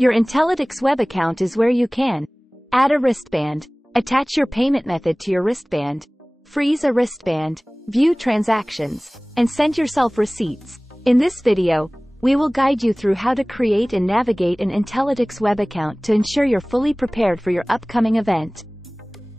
Your Intellitix web account is where you can add a wristband, attach your payment method to your wristband, freeze a wristband, view transactions, and send yourself receipts. In this video, we will guide you through how to create and navigate an Intellitix web account to ensure you're fully prepared for your upcoming event.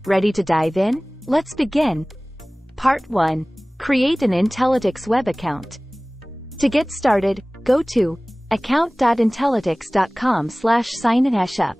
Ready to dive in? Let's begin. Part 1. Create an Intellitix web account. To get started, go to account.intellitix.com slash sign-in-up.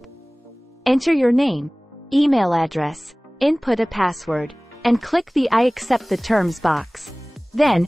Enter your name, email address, input a password, and click the I accept the terms box. Then,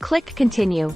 click Continue.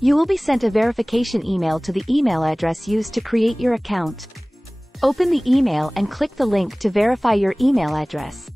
You will be sent a verification email to the email address used to create your account. Open the email and click the link to verify your email address.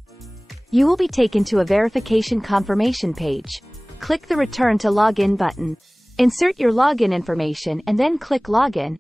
You will be taken to a verification confirmation page. Click the Return to Login button. Insert your login information and then click Login.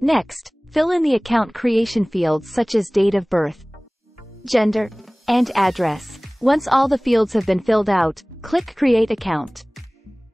Next, fill in the account creation fields such as date of birth, gender, and address. Once all the fields have been filled out, click Create Account.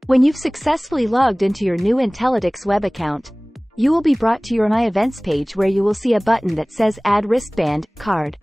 When you've successfully logged into your new Intellitix web account, you will be brought to your My Events page where you will see a button that says Add Wristband, Card.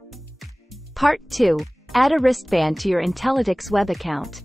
Part 2. Add a wristband to your Intellitix web account.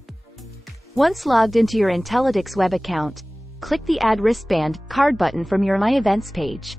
Once logged into your Intellitix web account, click the Add Wristband, Card button from your My Events page.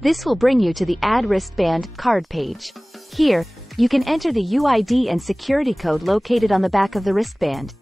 This will bring you to the Add Wristband, Card page. Here, you can enter the UID and security code located on the back of the wristband.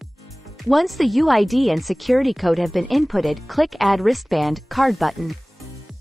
Once the UID and security code have been inputted, click Add Wristband Card button.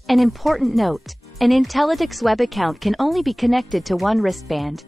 An important note. An Intellitix web account can only be connected to one wristband.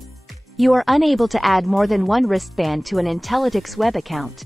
You are unable to add more than one wristband to an Intellitix web account.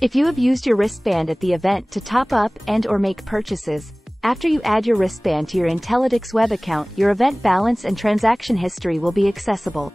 If you have used your wristband at the event to top up and or make purchases, after you add your wristband to your Intellitix web account, your event balance and transaction history will be accessible.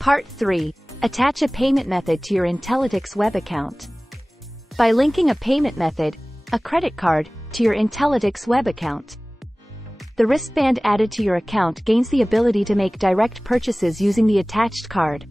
Part 3. Attach a payment method to your Intellitix web account. By linking a payment method, a credit card, to your Intellitix web account. The wristband added to your account gains the ability to make direct purchases using the attached card.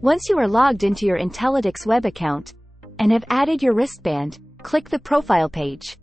Once you are logged into your Intellitix web account and have added your wristband, click the profile page.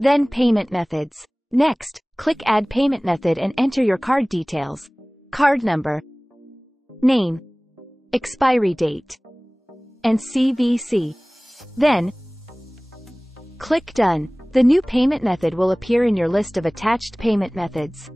Then payment methods. Next, click add payment method and enter your card details. Card number, name, expiry date, and CVC. Then, click Done. The new payment method will appear in your list of attached payment methods.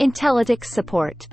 Intellitix support.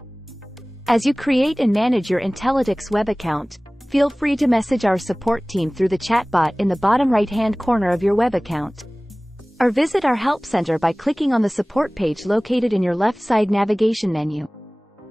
As you create and manage your Intellitix web account, feel free to message our support team through the chatbot in the bottom right-hand corner of your web account. Or visit our help center by clicking on the support page located in your left side navigation menu.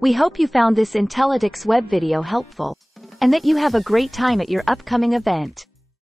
We hope you found this Intellitix web video helpful, and that you have a great time at your upcoming event.